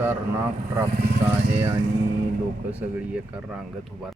खतरनाक ट्राफिक आहे आणि लोक सगळी एका रांगत उभा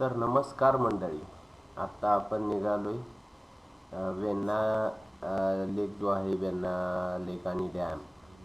तर नमस्कार मंडळी आत्ता आपण निघालो आहे वेन्ना लेक जो आहे वेण्णा लेक आणि डॅम.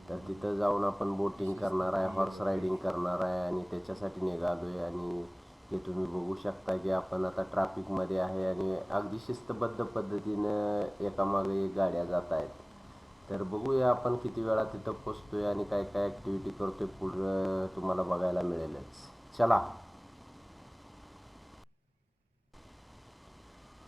तर तिथं जाऊन आपण बोटिंग करणार आहे हॉर्स रायडिंग करणार आहे आणि त्याच्यासाठी निघालो आहे आणि हे तुम्ही बघू शकता की आपण आता ट्रॅफिकमध्ये आहे आणि अगदी शिस्तबद्ध पद्धतीनं एकामागे एक गाड्या जात आहेत. तर बघूया आपण किती वेळा तिथं पोचतोय आणि काय काय ॲक्टिव्हिटी करतोय पुढं तुम्हाला बघायला मिळेलच. चला.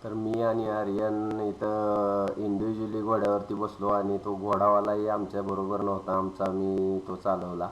तर मी आणि आर्यन इथं इंडिव्हिज्युअली घोड्यावरती बसलो आणि तो घोडावालाही आमच्या बरोबर नव्हता आमचा मी तो चालवला.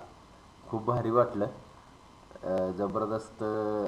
खूप भारी वाटलं. जबरदस्त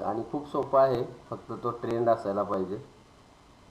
आणि खूप सोपं आहे फक्त तो ट्रेंड असायला पाहिजे.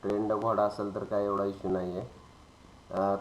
ट्रेंड घोडा असेल तर काय एवढा इश्यू नाही आहे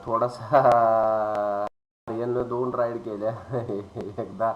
थोडासा आर्यननं दोन राईड केल्या. एकदा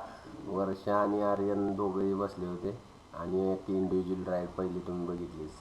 वर्षा आणि आर्यन दोघेही बसले होते. आणि एक इंडिव्हिज्युअल राईड पहिली तुम्ही बघितलीच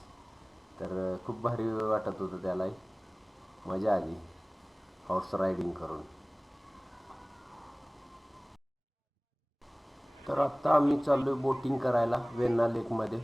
तर खूप भारी वाटत होतं त्यालाही. मजा आली. हॉर्स रायडिंग करून. तर आत्ता आम्ही चाललो आहे बोटिंग करायला वेन्ना लेकमध्ये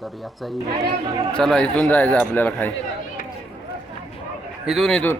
तर याचाही चला इथून जायचं आपल्याला काही इथून इथून.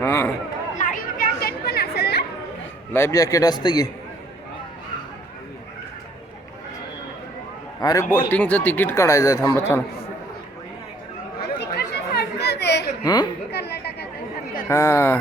हा लाईव्ह जॅकेट पण असेल ना? लाईफ जॅकेट असतं की. अरे बोटिंगचं तिकीट काढायचं आहे थांबा चला. हा?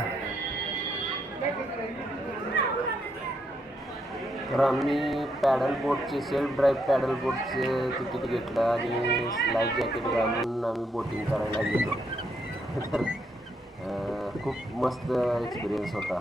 तर आम्ही पॅडल बोटचे सेल्फ ड्राईव्ह पॅडल बोटचे तिकीट घेतलं आणि लाईफ जॅकेट घालून आम्ही बोटिंग करायला गेलो. खूप मस्त एक्सपिरियन्स होता.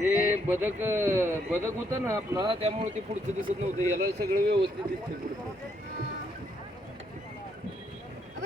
ते बदक बदक होतं ना आपला त्यामुळे ते पुढचं दिसत नव्हतं. याला सगळं व्यवस्थित दिसतं पुढचं.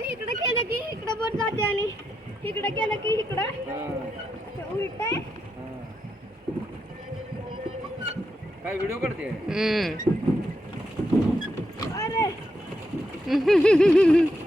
इकडे केलं की इकडे बोट जाते आणि इकडे केलं की इकडं. हा, उलट हा. काय व्हिडिओ काढते? अरे.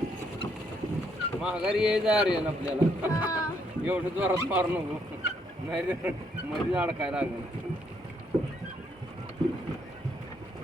माघारी यायचं अरे आपल्याला. हा. एवढं जोरात मारू नको. नाही रे मध्ये अडकायला लागेल.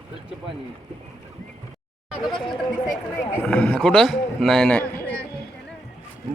स्वच्छ पाणी. काय? कुठं? नाही नाही.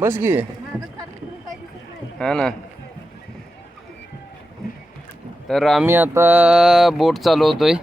बस की. मागं सारखं काय दिसत नाही हा ना. तर आम्ही आता बोट चालवतोय.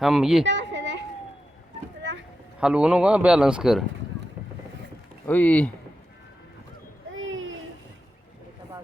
थांब ये. कुठं. हलवू नको बॅलन्स कर. ओई.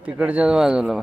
तिकडच्या बाजूला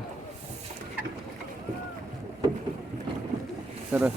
तर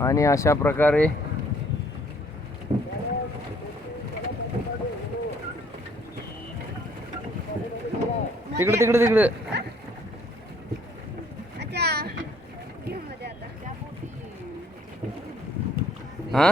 आणि अशा प्रकारे तिकडे तिकडे तिकडे अच्छा घेऊ मध्ये आता हा?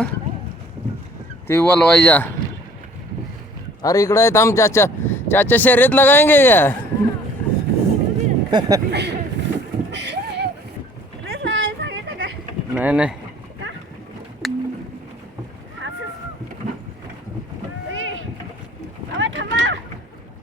ती वलवायच्या अरे इकडं आहेत आम चाचा. चाचा शर्यत लगाएंगे क्या? का? नाही. नाही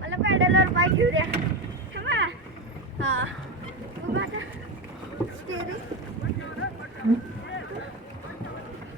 मला पॅडलवर घेऊ द्या. थांबा उभा आता स्टेअरिंग लई लांब आलोय नका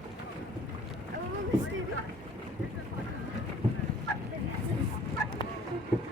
तू आमची पॅसेंजर आहे आम्ही पॅसेंजर चालू स्टिअरिंग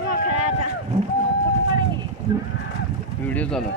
मोकळा आता व्हिडिओ चालू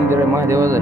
महादेवाच आहे.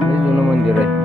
लय जुनं मंदिर आहे.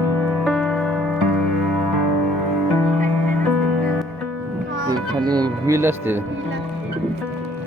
खाली व्हील असते.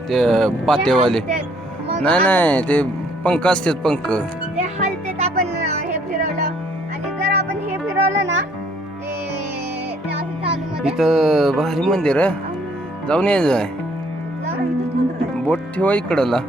ते पातेवाले. नाही नाही ते पंख असतात पंख. ते हलतेत आपण हे फिरवलं. आणि जर आपण हे फिरवलं ना ते ते असं चालू मध्ये. इथं भारी मंदिर आहे. जाऊन यायचं आहे. बोट ठेवा इकडला.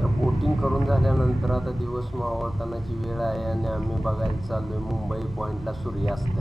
तर बोटिंग करून झाल्यानंतर आता दिवस मावळतानाची वेळ आहे आणि आम्ही बघायला चाललोय मुंबई पॉईंटला सूर्यास्त.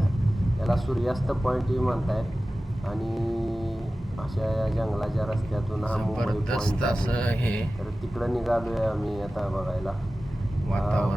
त्याला सूर्यास्त पॉईंटही म्हणतायत. आणि अशा या जंगलाच्या रस्त्यातून हा मुंबई पॉईंट असं आहे. हे. तर तिकडं निघालोय आम्ही आता बघायला.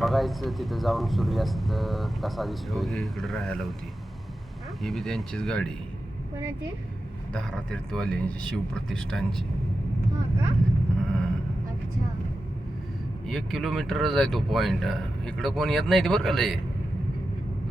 बघायचं तिथं जाऊन सूर्यास्त कसा दिसतोय. योगी इकडे राहायला होती. ही? बी त्यांचीच गाडी. कोणाची? धारा तीर्थवाल्यांची शिवप्रतिष्ठानची. एक किलोमीटरच आहे तो पॉइंट इकडं कोण येत नाही बरं का लय?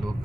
लोक.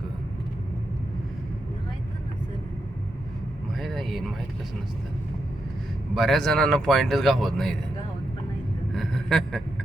माहीत आहे माहीत कसं नसतं. बऱ्याच जणांना पॉइंटच गावत नाही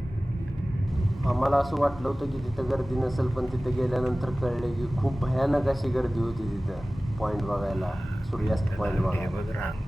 आम्हाला असं वाटलं होतं की तिथं गर्दी नसेल पण तिथं गेल्यानंतर कळले की खूप भयानक अशी गर्दी होती तिथं. पॉईंट बघायला. सूर्यास्त पॉईंट हे बघायला बघ रांग.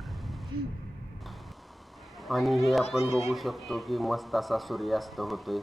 आणि हे आपण बघू शकतो की मस्त असा सूर्यास्त होतोय.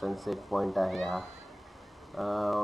सनसेट पॉईंट आहे हा.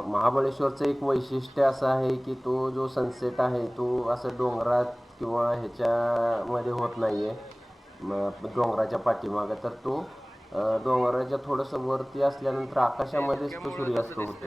महाबळेश्वरचं एक वैशिष्ट्य असं आहे की तो जो सनसेट आहे तो असं डोंगरात किंवा ह्याच्यामध्ये होत नाही आहे डोंगराच्या पाठीमागं. तर तो डोंगराच्या थोडंसं वरती असल्यानंतर आकाशामध्येच तो सूर्यास्त होतो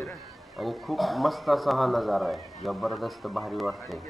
आणि खूप मस्त असा हा नजारा आहे. जबरदस्त भारी वाटते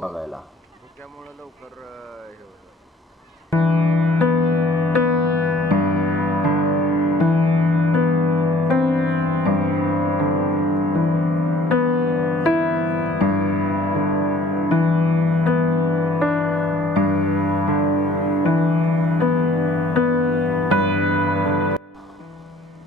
बघायला. त्यामुळं लवकर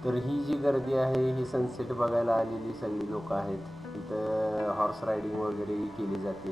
तर ही जी गर्दी आहे ही सनसेट बघायला आलेली सगळी लोक आहेत. तिथं हॉर्स रायडिंग वगैरे केली जाते.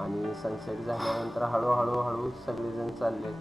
आणि सनसेट झाल्यानंतर हळूहळू हळू सगळेजण चालले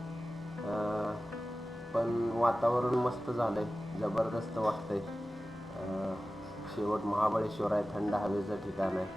पण वातावरण मस्त झालंय. जबरदस्त वाटतंय. शेवट महाबळेश्वर आहे थंड हवेचं ठिकाण आहे.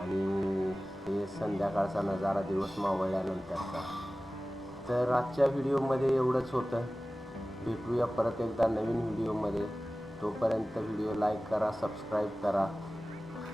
आणि हे संध्याकाळचा नजारा दिवस मावळल्यानंतरचा. तर आजच्या व्हिडिओमध्ये एवढंच होतं. भेटूया परत एकदा नवीन व्हिडिओमध्ये. तोपर्यंत व्हिडिओ लाईक करा सबस्क्राईब करा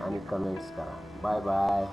आणि कमेंट्स करा. Bye bye.